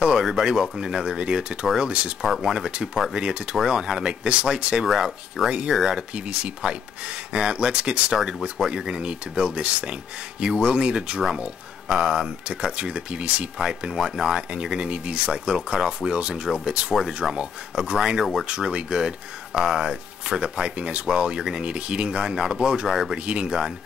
Hello everybody, welcome to another video tutorial. This is part one of a two-part video tutorial on how to make this lightsaber out right here out of PVC pipe. And let's get started with what you're going to need to build this thing. You will need a Dremel um, to cut through the PVC pipe and whatnot and you're going to need these like little cut-off wheels and drill bits for the Dremel. A grinder works really good uh, for the piping as well. You're going to need a heating gun, not a blow dryer but a heating gun,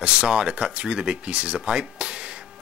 a saw to cut through the big pieces of pipe,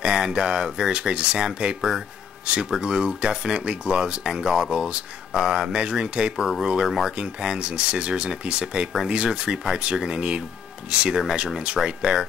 and uh, various grades of sandpaper, super glue, definitely gloves and goggles, uh, measuring tape or a ruler, marking pens and scissors and a piece of paper. And these are the three pipes you're going to need. You see their measurements right there.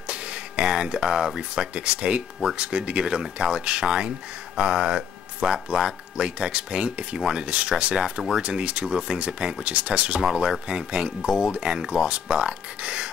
And uh, Reflectix tape works good to give it a metallic shine. Uh, flat black latex paint if you want to distress it afterwards and these two little things of paint which is Testors Model Air Paint Paint Gold and Gloss Black.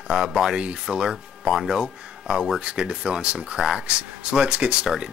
Uh, body filler Bondo uh, works good to fill in some cracks. So let's get started.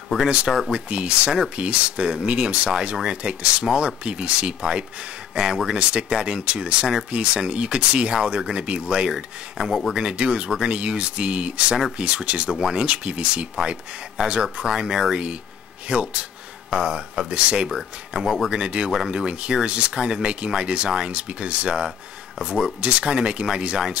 We're going to start with the centerpiece, the medium size, and we're going to take the smaller PVC pipe and we're going to stick that into the centerpiece and you could see how they're going to be layered. And what we're going to do is we're going to use the centerpiece, which is the one inch PVC pipe, as our primary hilt uh, of the saber. And what we're going to do, what I'm doing here is just kind of making my designs because uh, of what, just kind of making my designs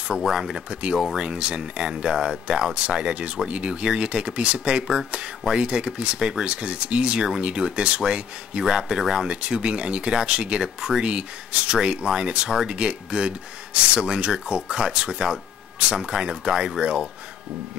for where I'm going to put the O-rings and, and uh, the outside edges. What you do here, you take a piece of paper. Why you take a piece of paper is because it's easier when you do it this way. You wrap it around the tubing and you could actually get a pretty straight line. It's hard to get good cylindrical cuts without some kind of guide rail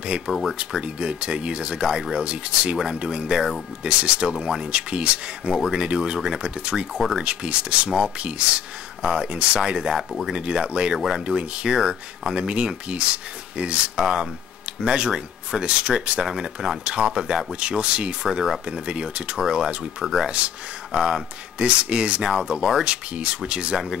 paper works pretty good to use as a guide rail as you can see what I'm doing there. This is still the one inch piece. And what we're going to do is we're going to put the three quarter inch piece the small piece uh, inside of that but we're going to do that later. What I'm doing here on the medium piece is um, measuring for the strips that I'm going to put on top of that which you'll see further up in the video tutorial as we progress. Um, this is now the large piece which is I'm going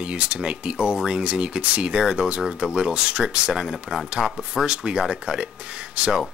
to use to make the O-rings and you can see there those are the little strips that I'm going to put on top but first we got to cut it. So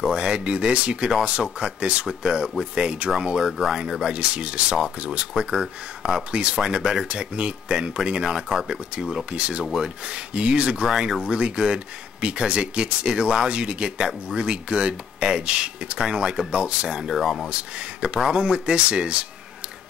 go ahead do this. You could also cut this with the with a Dremel or a grinder but I just used a saw because it was quicker. Uh, please find a better technique than putting it on a carpet with two little pieces of wood. You use a grinder really good because it gets it allows you to get that really good edge. It's kind of like a belt sander almost. The problem with this is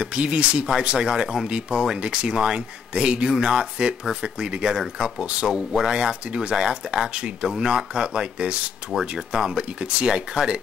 the PVC pipes I got at Home Depot and Dixieline, they do not fit perfectly together in couples. So what I have to do is I have to actually do not cut like this towards your thumb, but you could see I cut it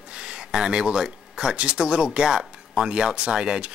and I'm able to cut just a little gap on the outside edge.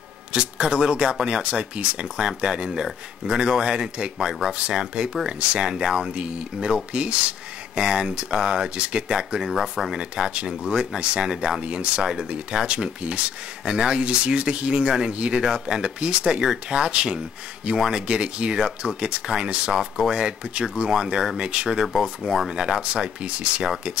Just cut a little gap on the outside piece and clamp that in there. I'm going to go ahead and take my rough sandpaper and sand down the middle piece and uh, just get that good and rough where I'm going to attach it and glue it and I sanded down the inside of the attachment piece. And now you just use the heating gun and heat it up and the piece that you're attaching you want to get it heated up till it gets kind of soft. Go ahead put your glue on there make sure they're both warm and that outside piece you see how it gets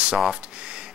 soft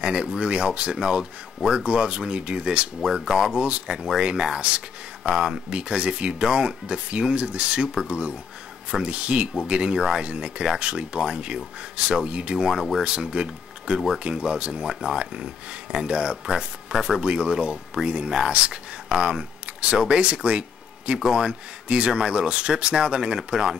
and it really helps it meld. Wear gloves when you do this. Wear goggles and wear a mask. Um, because if you don't the fumes of the super glue from the heat will get in your eyes and they could actually blind you. So you do want to wear some good good working gloves and whatnot and and uh, pref preferably a little breathing mask. Um, so basically keep going. These are my little strips now that I'm going to put on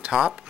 top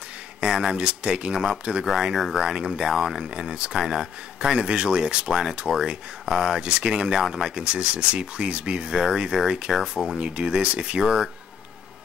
and I'm just taking them up to the grinder and grinding them down and, and it's kind of kind of visually explanatory uh, just getting them down to my consistency please be very very careful when you do this if you're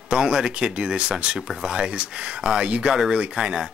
don't let a kid do this unsupervised. Uh, you got to really kind of.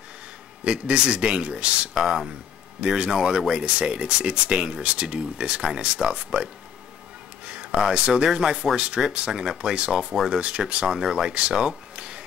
This is dangerous. Um, there's no other way to say it. It's it's dangerous to do this kind of stuff. But uh, so there's my four strips. I'm going to place all four of those strips on there like so.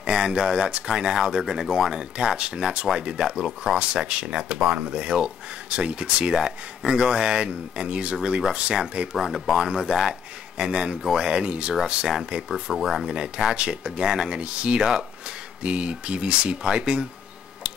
And uh, that's kind of how they're going to go on and attached. And that's why I did that little cross section at the bottom of the hilt. So you could see that. And go ahead and, and use a really rough sandpaper on the bottom of that and then go ahead and use a rough sandpaper for where I'm going to attach it. Again, I'm going to heat up the PVC piping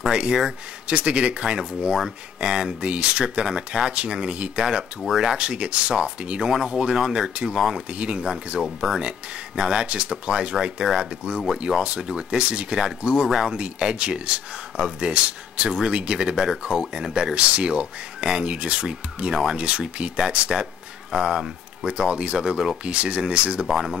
right here just to get it kind of warm and the strip that I'm attaching I'm going to heat that up to where it actually gets soft and you don't want to hold it on there too long with the heating gun because it will burn it. Now that just applies right there add the glue. What you also do with this is you could add glue around the edges of this to really give it a better coat and a better seal and you just re you know I'm just repeat that step. Um, with all these other little pieces and this is the bottom of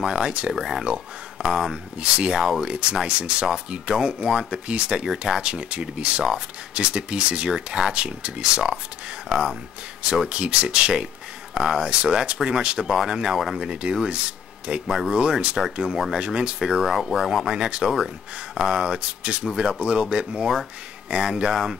my lightsaber handle. Um, you see how it's nice and soft. You don't want the piece that you're attaching it to to be soft. Just the pieces you're attaching to be soft. Um, so it keeps its shape. Uh, so that's pretty much the bottom. Now what I'm going to do is take my ruler and start doing more measurements, figure out where I want my next O-ring. Uh, let's just move it up a little bit more and um,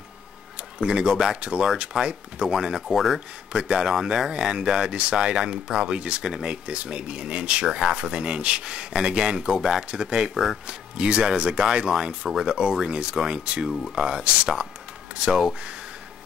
I'm going to go back to the large pipe, the one and a quarter, put that on there and uh, decide I'm probably just going to make this maybe an inch or half of an inch. And again, go back to the paper, use that as a guideline for where the O-ring is going to uh, stop. So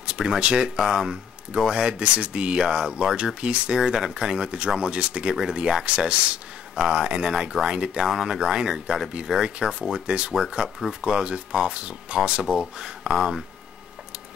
that's pretty much it. Um, go ahead, this is the uh, larger piece there that I'm cutting with the Dremel just to get rid of the excess uh, and then I grind it down on the grinder. You got to be very careful with this. Wear cut-proof gloves if poss possible, um,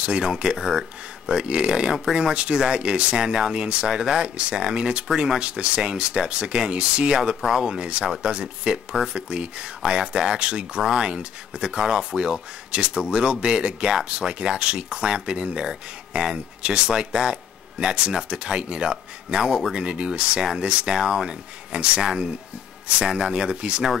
so you don't get hurt. But yeah, you know, pretty much do that. You sand down the inside of that. You sand, I mean, it's pretty much the same steps. Again, you see how the problem is, how it doesn't fit perfectly. I have to actually grind with the cutoff wheel just a little bit of gap so I could actually clamp it in there. And just like that, that's enough to tighten it up. Now what we're going to do is sand this down and, and sand, sand down the other piece. Now we're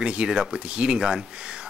going to heat it up with the heating gun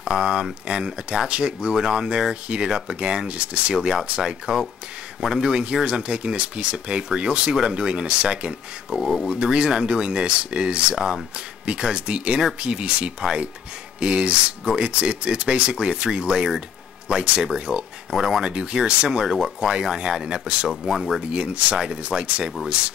um, and attach it, glue it on there, heat it up again just to seal the outside coat. What I'm doing here is I'm taking this piece of paper. You'll see what I'm doing in a second. But the reason I'm doing this is um, because the inner PVC pipe is go. It's it's it's basically a three-layered lightsaber hilt. And what I want to do here is similar to what Qui-Gon had in episode 1 where the inside of his lightsaber was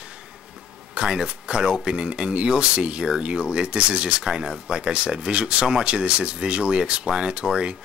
kind of cut open and, and you'll see here you this is just kind of like I said visual so much of this is visually explanatory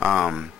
um,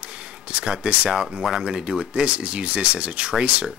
just cut this out and what I'm going to do with this is use this as a tracer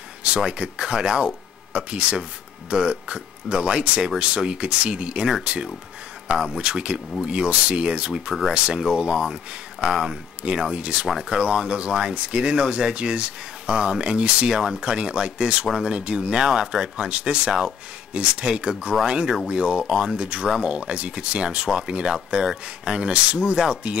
so I could cut out a piece of the the lightsaber so you could see the inner tube um, which we could you'll see as we progress and go along. Um, you know, you just want to cut along those lines, get in those edges, um, and you see how I'm cutting it like this. What I'm going to do now after I punch this out is take a grinder wheel on the Dremel. As you can see, I'm swapping it out there, and I'm going to smooth out the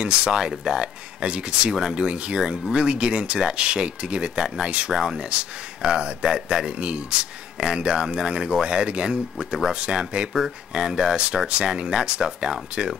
inside of that, as you can see what I'm doing here, and really get into that shape to give it that nice roundness uh, that, that it needs. And um, then I'm going to go ahead again with the rough sandpaper and uh, start sanding that stuff down too.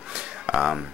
Um,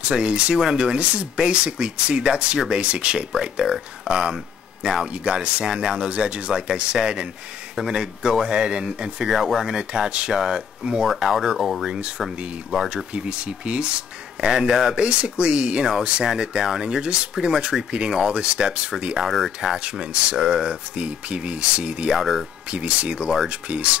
so you see what I'm doing? This is basically, see that's your basic shape right there. Um, now you got to sand down those edges like I said and I'm going to go ahead and, and figure out where I'm going to attach uh, more outer O-rings from the larger PVC piece and uh, basically you know sand it down and you're just pretty much repeating all the steps for the outer attachments of the PVC, the outer PVC, the large piece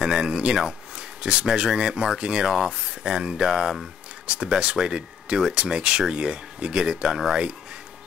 and then you know just measuring it, marking it off and um, it's the best way to do it to make sure you, you get it done right.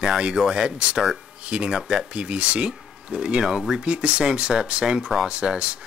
Now you go ahead and start heating up that PVC. You know, repeat the same steps, same process.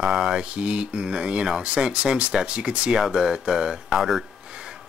Uh, heat and you know, same same steps. You could see how the the outer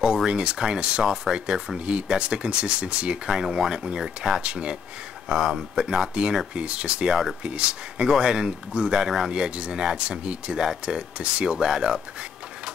O-ring is kind of soft right there from the heat. That's the consistency you kind of want it when you're attaching it. Um, but not the inner piece, just the outer piece. And go ahead and glue that around the edges and add some heat to that to, to seal that up.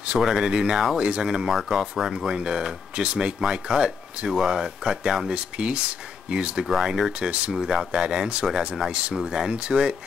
So what I'm going to do now is I'm going to mark off where I'm going to just make my cut to uh, cut down this piece. Use the grinder to smooth out that end so it has a nice smooth end to it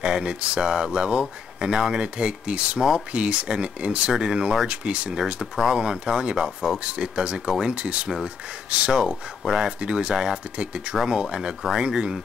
and it's uh, level. And now I'm going to take the small piece and insert it in a large piece and there's the problem I'm telling you about folks. It doesn't go in too smooth. So what I have to do is I have to take the Dremel and a grinding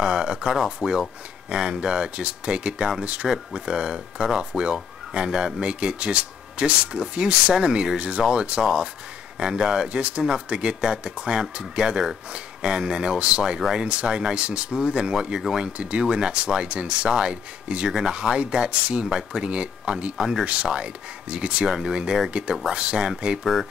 uh, a cutoff wheel and uh, just take it down the strip with a cutoff wheel and uh, make it just just a few centimeters is all it's off. And uh, just enough to get that to clamp together and then it will slide right inside nice and smooth. And what you're going to do when that slides inside is you're going to hide that seam by putting it on the underside. As you can see what I'm doing there get the rough sandpaper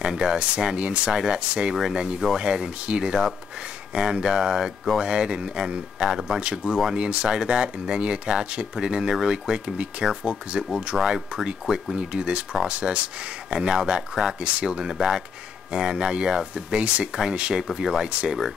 and uh, sand the inside of that saber and then you go ahead and heat it up and uh, go ahead and, and add a bunch of glue on the inside of that and then you attach it put it in there really quick and be careful because it will dry pretty quick when you do this process. And now that crack is sealed in the back and now you have the basic kind of shape of your lightsaber.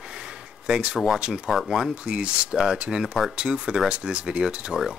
Thanks for watching part one. Please uh, tune in to part two for the rest of this video tutorial